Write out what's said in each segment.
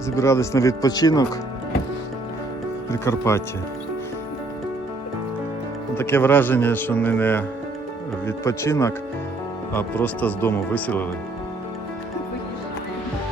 Зібрались на відпочинок Прикарпатті. Таке враження, що не не відпочинок, а просто з дому виселили.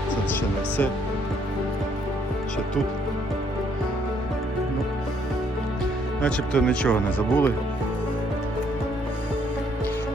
Це ще не все. Ще тут. Ну, начебто нічого не забули.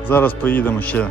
Зараз поїдемо ще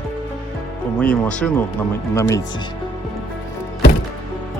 помиємо машину на, на мийці.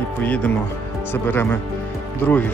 І поїдемо, заберемо других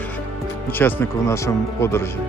учасників нашої подорожі.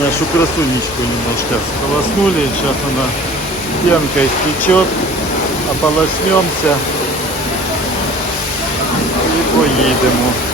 Нашу красунечку немножко сполоснули, сейчас вона пенкой стечет, ополоснемся і поїдемо.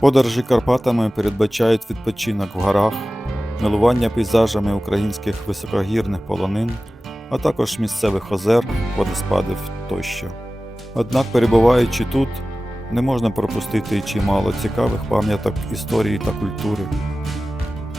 Подорожі Карпатами передбачають відпочинок в горах, милування пейзажами українських високогірних полонин, а також місцевих озер, водоспадів тощо. Однак, перебуваючи тут, не можна пропустити чимало цікавих пам'яток історії та культури.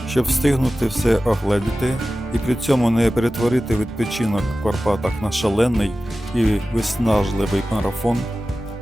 Щоб встигнути все огледіти і при цьому не перетворити відпочинок в Карпатах на шалений і виснажливий марафон,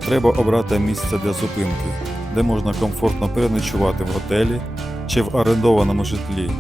треба обрати місце для зупинки де можна комфортно переночувати в готелі чи в орендованому житлі,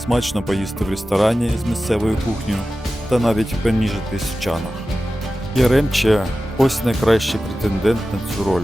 смачно поїсти в ресторані з місцевою кухнею та навіть поніжитись в чанах. Яремче ось найкращий претендент на цю роль.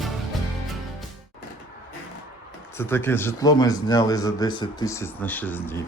Це таке житло ми зняли за 10 тисяч на 6 днів.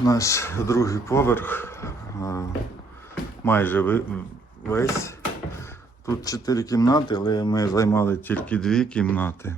Наш другий поверх е, майже весь. Тут 4 кімнати, але ми займали тільки дві кімнати.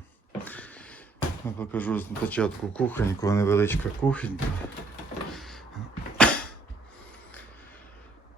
Я покажу спочатку кухоньку, невеличка кухонька.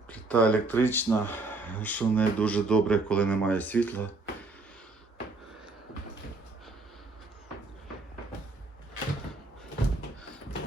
Плита електрична, що не дуже добре, коли немає світла.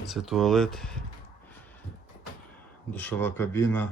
Це туалет, душова кабіна.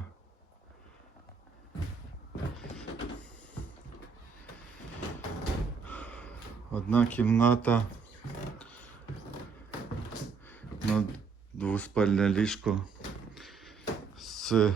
Одна кімната на двоспальне ліжко з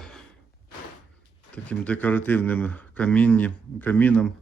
таким декоративним камінням, каміном.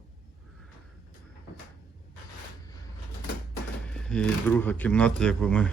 І друга кімната, яку ми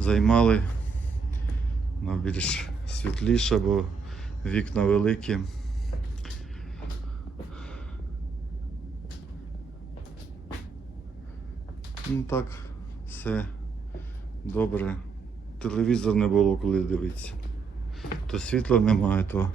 займали, вона більш світліша, бо вікна великі. Ну так, все добре. Телевізор не було коли дивитися. То світла немає, то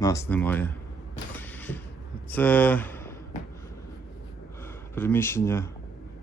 нас немає. Це приміщення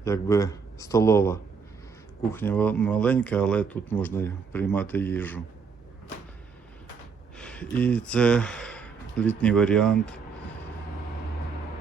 якби столова. Кухня маленька, але тут можна приймати їжу. І це літній варіант.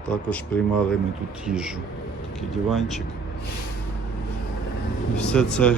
Також приймали ми тут їжу. Такий диванчик. Все це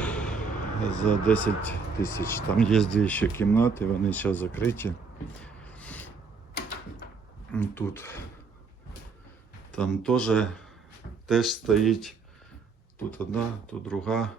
за 10 тисяч. Там є дві ще кімнати, вони зараз закриті. Тут. Там теж, теж стоїть. Тут одна, тут друга.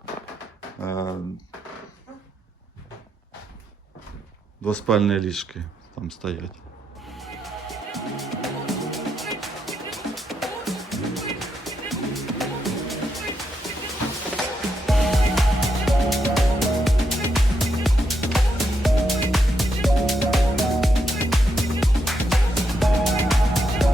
Е, Двоспальні ліжки там стоять.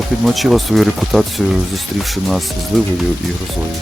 Місто підмочило свою репутацію, зустрівши нас зливою і грозою.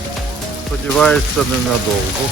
Сподіваюся, ненадовго.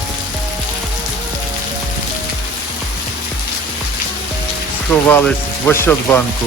Сховались в Ощадбанку.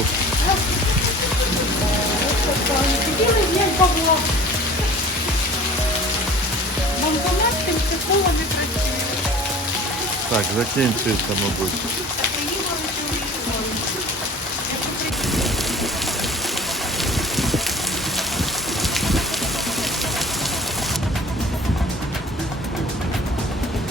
Банкомат тимчасово не працює. Так, закінчується, мабуть.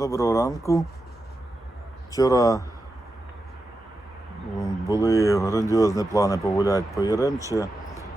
Доброго ранку. Вчора були грандіозні плани погуляти по Яремче,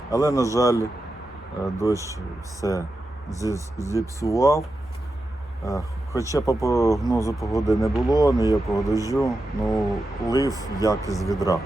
але, на жаль, е, дощ все зіпсував. Е, Хоча по прогнозу погоди не було, ніякого дощу, ну лив як із відра.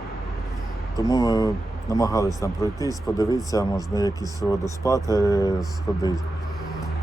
Тому ми намагалися там пройтись, подивитися, можна якісь водоспад е, сходити.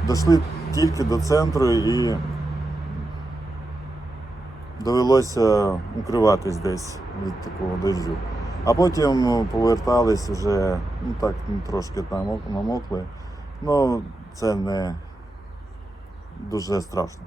Дійшли тільки до центру і довелося укриватись десь від такого дощу. А потім повертались вже, ну так, ну, трошки там намокли. Ну, це не дуже страшно.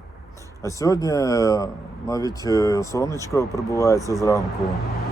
А сьогодні е, навіть е, сонечко прибувається зранку.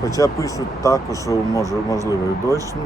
Хоча пишуть також, що може можливий дощ. Ну,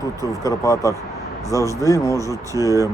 тут, тут в Карпатах завжди можуть е,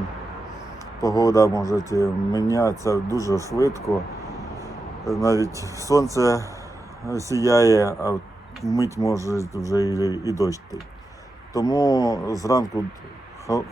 погода може мінятися дуже швидко. Навіть сонце сіяє, а вмить може вже і, дощ. Тому зранку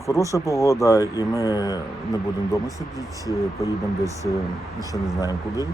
хороша погода, і ми не будемо вдома сидіти, поїдемо десь, е, ну, ще не знаємо куди.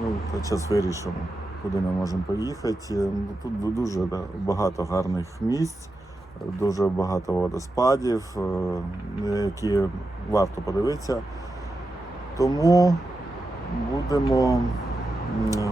Ну, час вирішимо, куди ми можемо поїхати. Е, ну, Тут дуже багато гарних місць, дуже багато водоспадів, е, які варто подивитися. Тому будемо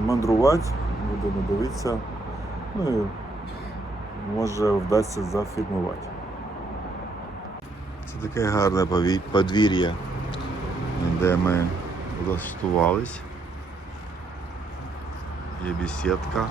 мандрувати, будемо дивитися. Ну і може вдасться зафільмувати. Це таке гарне подвір'я, де ми влаштувались. Є бесідка,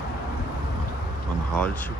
мангальчик.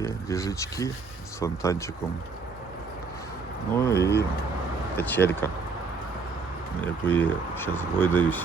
Є ліжачки з фонтанчиком. Ну і качелька, я зараз видаюсь.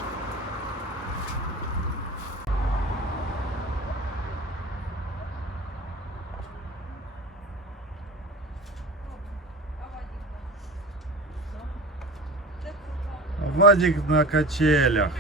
Вадик на качелях.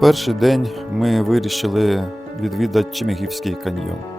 Перший день ми вирішили відвідати Чемігівський каньйон.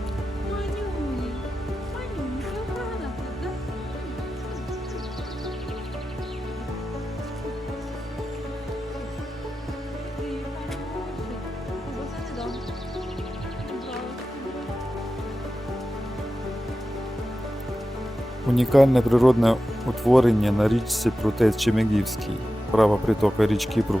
Унікальне природне утворення на річці Прутець Чемігівський, права притока річки Прут.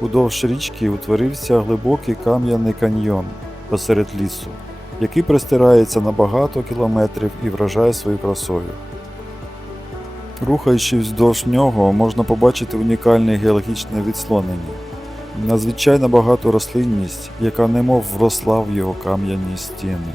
Удовж річки утворився глибокий кам'яний каньйон посеред лісу, який простирається на багато кілометрів і вражає своєю красою. Рухаючись вздовж нього, можна побачити унікальне геологічне відслонення, надзвичайно багату рослинність, яка немов вросла в його кам'яні стіни.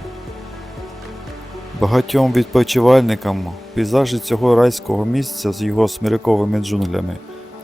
Багатьом відпочивальникам пейзажі цього райського місця з його смиряковими джунглями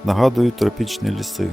нагадують тропічні ліси.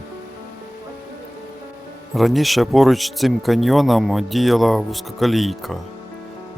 Раніше поруч цим каньйоном діяла вузькоколійка.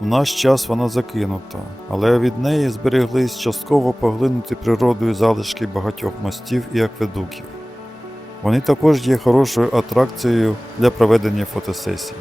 В наш час вона закинута, але від неї збереглись частково поглинуті природою залишки багатьох мостів і акведуків. Вони також є хорошою атракцією для проведення фотосесій.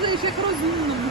Розказуєш як розумному.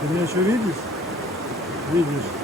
Ты меня еще видишь? Видишь?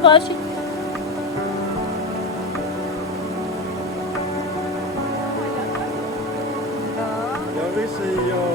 맛있다. 여기 있어요.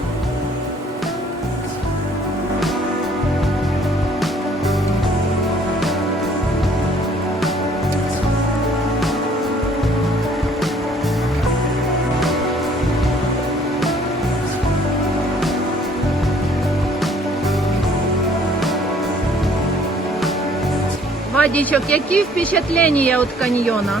Вадічок, які впечатлення від каньйона?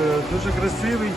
Е, Дуже красивий.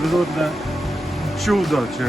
Природне чудо чи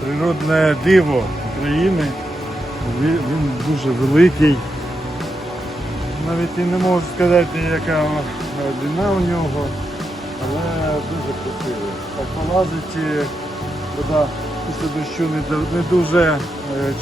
природне диво України. Він дуже великий. Навіть і не можу сказати, яка длина у нього, але дуже красивий. Так полазить, вода після дощу не, дуже е,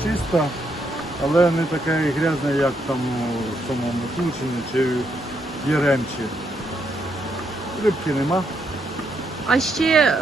чиста, але не така і грязна, як там у самому Тучині чи в Яремчі. Рибки нема. А ще е,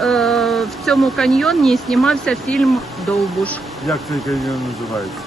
в цьому каньйоні знімався фільм Довбуш. Як цей каньйон називається?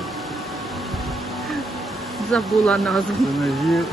Забула назву. Це не є.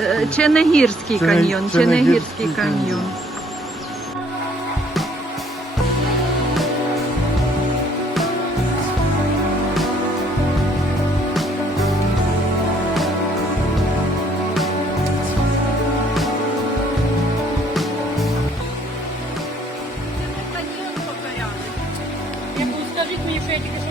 Е, Ченегірський Чене- каньйон. Ченегірський Ченегірський каньйон. каньйон.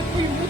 Не пойму.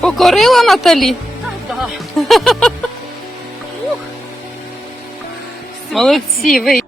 Покорила Наталі? Так. Молодці, ви.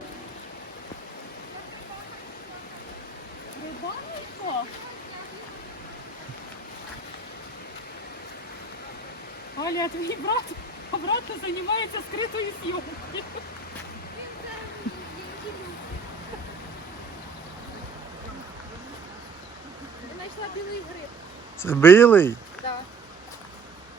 Знайшла білий гриб. Це білий? Так.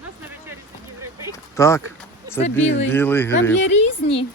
У нас на вечері сьогодні гриби. Так. Це, Це бі- білий. білий Там є різні,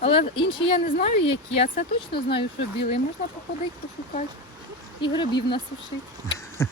але інші я не знаю, які, а це точно знаю, що білий. Можна походити, пошукати і грибів насушити.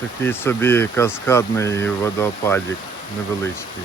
Такий собі каскадний водопадик невеличкий.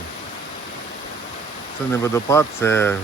Це не водопад, це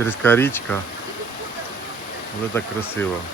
гірська річка. Але так красиво.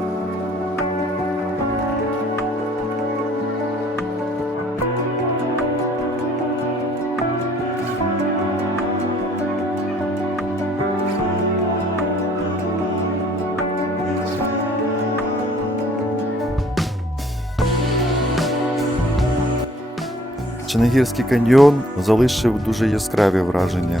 Ченегірський каньйон залишив дуже яскраві враження.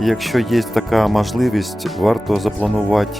І якщо є така можливість, варто запланувати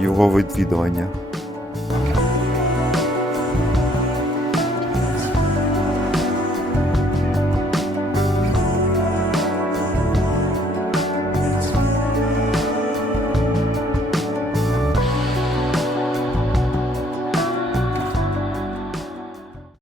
його відвідування.